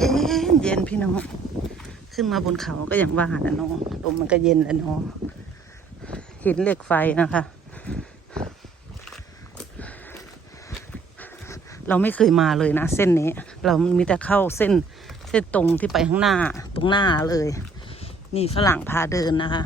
เย็นเย็นพี่น้อง ขึ้นมาบนเขาก็อย่างว่านะน้องลมมันก็เย็นแล้วเนาะหินเหล็กไฟนะคะ เราไม่เคยมาเลยนะ เส้นนี้ เรามีแต่เข้าเส้นเส้นตรงที่ไปข้างหน้าตรงหน้าเลย นี่ฝรั่งพาเดินนะคะ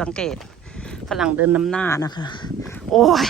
สังเกตฝรั่งเดินนำหน้านะคะ โอ้ย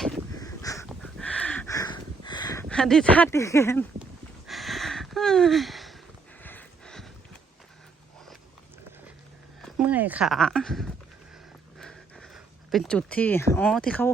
อันที่ชัดเกิน เมื่อยขาเป็นจุดที่อ๋อที่เขา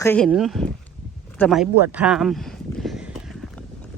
เคยเห็นสมัยบวชพราหมณ์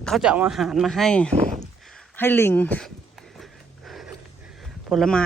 เขาจะเอาอาหารมาให้ให้ลิง ผลไม้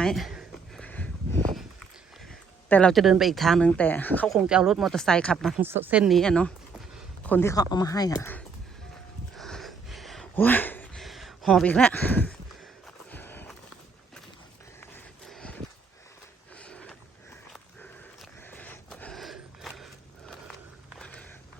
แต่เราจะเดินไปอีกทางหนึ่งแต่เขาคงจะเอารถมอเตอร์ไซค์ขับมาทางเส้นนี้อะเนาะคนที่เขาเอามาให้อะโอ้ยหอบอีกแล้ว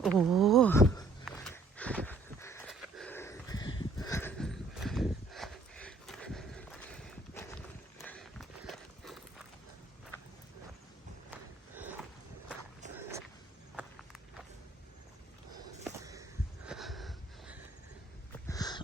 โอ้ โ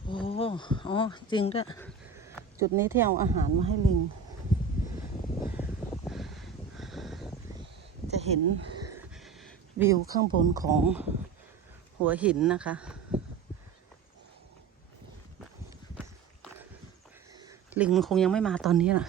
อ้ อ๋อ จริงด้วย จุดนี้ที่เอาอาหารมาให้ลิง จะเห็น วิวข้างบนของหัวหินนะคะ ลิงคงยังไม่มาตอนนี้หรอก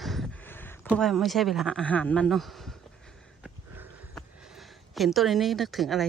เพราะว่าไม่ใช่เวลาอาหารมันเนาะเห็นตัวนี้นึกถึงอะไร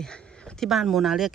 ที่บ้านโมนาเรียก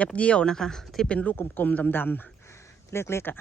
ยับเยี่ยวนะคะ ที่เป็นลูกกลมๆดำๆเล็กๆอะ่ะ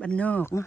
บ้านนอกเนาะ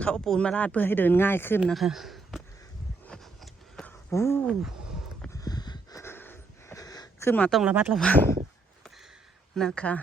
เขาเอาปูนมาราดเพื่อให้เดินง่ายขึ้นนะคะ ขึ้นมาต้องระมัดระวังนะคะ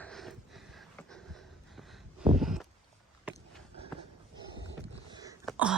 อ๋อ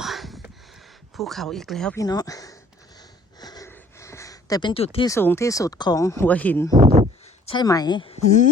ภูเขาอีกแล้วพี่เนาะแต่เป็นจุดที่สูงที่สุดของหัวหิน ใช่ไหมหือ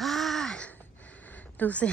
ฮ่าดูสิ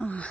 อ่า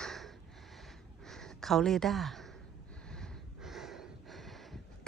เขาเรดาร์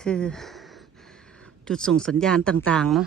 คือจุดส่งสัญญาณต่าง ๆ เนาะ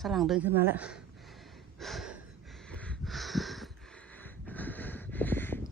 ฝรั่งเดินขึ้นมาแล้ว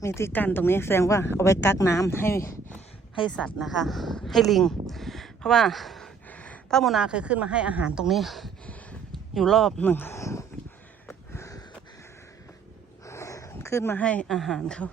มีที่กั้นตรงนี้แสดงว่าเอาไว้กักน้ำให้ให้สัตว์นะคะ ให้ลิง เพราะว่าป้าโมนาเคยขึ้นมาให้อาหารตรงนี้ อยู่รอบหนึ่ง ขึ้นมาให้อาหารเขา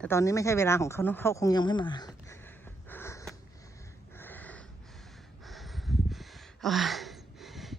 แต่ตอนนี้ไม่ใช่เวลาของเขาเนอะเขาคงยังไม่มา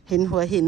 เห็นหัวหิน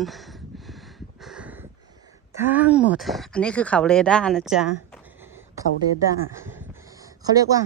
ทั้งหมด อันนี้คือเขาเรดาร์นะจ๊ะ เขาเรดาร์เขาเรียกว่า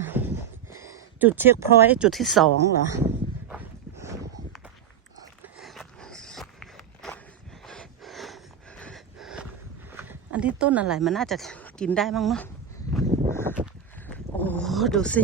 จุดเช็คพอยต์จุดที่สองเหรอ อันนี้ต้นอะไรมันน่าจะกินได้มั้งเนาะ ดูสิ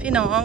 พี่น้อง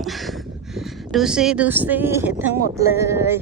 ดูสิ ดูสิ เห็นทั้งหมดเลย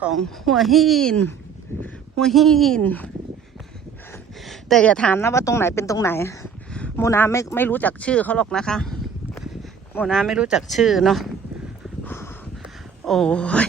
ของหัวหิน หัวหิน แต่อย่าถามนะว่าตรงไหนเป็นตรงไหน โมนาไม่ไม่รู้จักชื่อเขาหรอกนะคะ โมนาไม่รู้จักชื่อเนาะ โอ้ย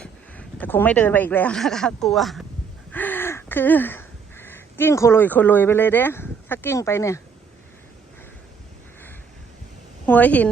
แต่คงไม่เดินไปอีกแล้วนะคะ กลัว คือ กิ้งโคลยโคลยไปเลยเด้ถ้ากิ้งไปเนี่ย หัวหิน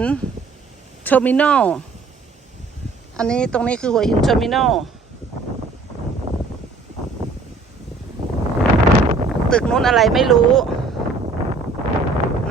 เทอร์มินอล อันนี้ตรงนี้คือหัวหินเทอร์มินอล ตึกนู้นอะไรไม่รู้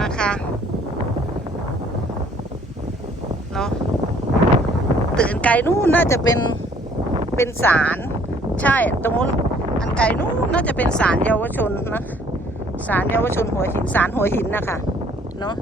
นะคะเนาะตึกอันไกลนู้นน่าจะเป็นเป็นศาลใช่ตรงนู้นอันไกลนู้นน่าจะเป็นศาลเยาวชนนะศาลเยาวชนหัวหินศาลหัวหินนะคะเนาะ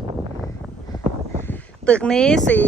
ตึกนี้สี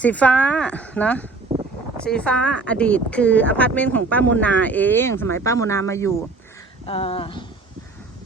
สีฟ้านะสีฟ้าอดีตคืออพาร์ตเมนต์ของป้าโมนาเอง สมัยป้าโมนามาอยู่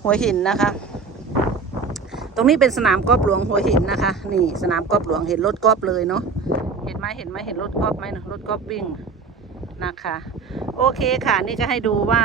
หัวหินนะคะ ตรงนี้เป็นสนามกอล์ฟหลวงหัวหินนะคะ นี่สนามกอล์ฟหลวงเห็นรถกอล์ฟเลยเนาะเห็นไหมเห็นไหมเห็นรถกอล์ฟไหมนะรถกอล์ฟวิ่งนะคะ โอเคค่ะ นี่ก็ให้ดูว่า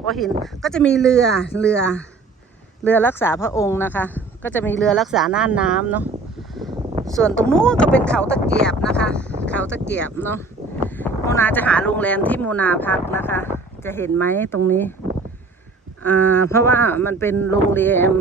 หัวหินก็จะมีเรือเรือเรือรักษาพระองค์นะคะ ก็จะมีเรือรักษาน่านน้ำเนาะส่วนตรงนู้นก็เป็นเขาตะเกียบนะคะ เขาตะเกียบเนาะโมนาจะหาโรงแรมที่โมนาพักนะคะ จะเห็นไหมตรงนี้อ่าเพราะว่ามันเป็นโรงแรม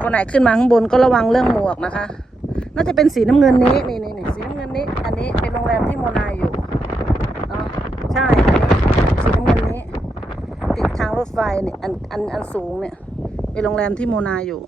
คนไหนขึ้นมาข้างบนก็ระวังเรื่องหมวกนะคะ น่าจะเป็นสีน้ำเงินนี้นี่นี่นี่สีน้ำเงินนี้ อันนี้เป็นโรงแรมที่โมนาอยู่เนาะใช่อันนี้สีน้ำเงินนี้ ติดทางรถไฟเนี่ยอันอันอันสูงเนี่ย เป็นโรงแรมที่โมนาอยู่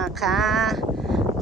นะคะ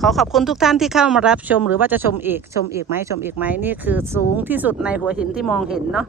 ขอขอบคุณทุกท่านที่เข้ามารับชมหรือว่าจะชมอีกชมอีกไหมชมอีกไหมนี่คือสูงที่สุดในหัวหินที่มองเห็นเนาะ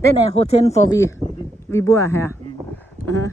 ได้ในโฮเทล for we we บัวฮะอือฮะ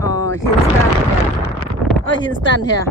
อ๋อฮินสตันเฮียเออฮินสตันเฮีย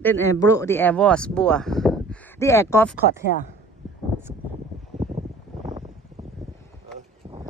เดนแอร์บรูดีแอร์วอสบัวดีแอร์กอล์ฟคอร์ดเฮีย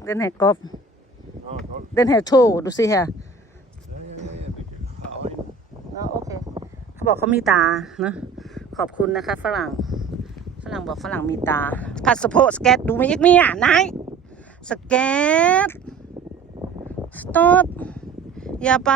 เดนแอร์กอล์ฟ Ja, toll. เดนแฮโชดูสิฮะ Ja, ja, ja, ja, mycket. Ja, เนาะโอเค เขาบอกเขามีตานะ ขอบคุณนะคะ ฝรั่ง ฝรั่งบอกฝรั่งมีตาพาสปอร์ตสแกตดูไหมอีกเนี่ยนายสแกตสต็อปอย่าไป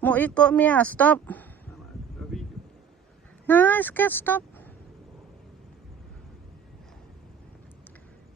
โมอิโกะเมียสต็อป ja, video. นายสแกตสต็อป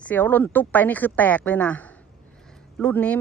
เสียวหล่นตุ๊บไปนี่คือแตกเลยนะรุ่นนี้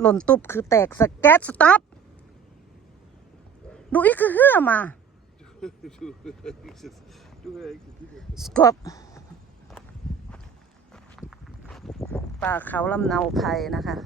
หล่นตุ๊บคือแตกสแกตสต็อปดูอีกคือเฮือมาสกบป่าเขาลำเนาไพรนะคะ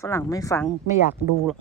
ฝรั่งไม่ฟังไม่อยากดูหรอก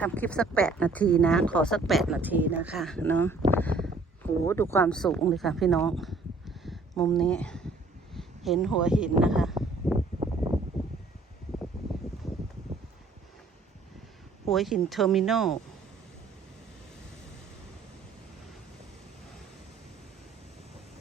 ทำ คลิปสักแปดนาทีนะ ขอสักแปดนาทีนะคะเนาะโหดูความสูงเลยค่ะ พี่น้อง มุมนี้ เห็นหัวหินนะคะ หัวหินเทอร์มินอล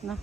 เนาะ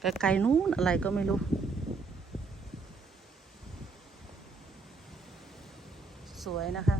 ไกลๆนู้นอะไรก็ไม่รู้ สวยนะคะ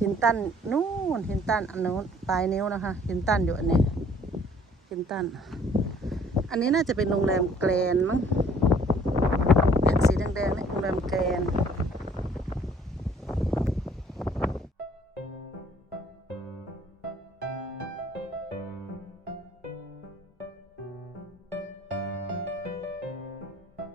หินตันนู่นหินตันอันนู้นปลายนิ้วนะคะ หินตันอยู่อันนี้ หินตันอันนี้น่าจะเป็นโรงแรมแกรนมั้งเนี่ยสีแดงๆเนี่ยโรงแรมแกรน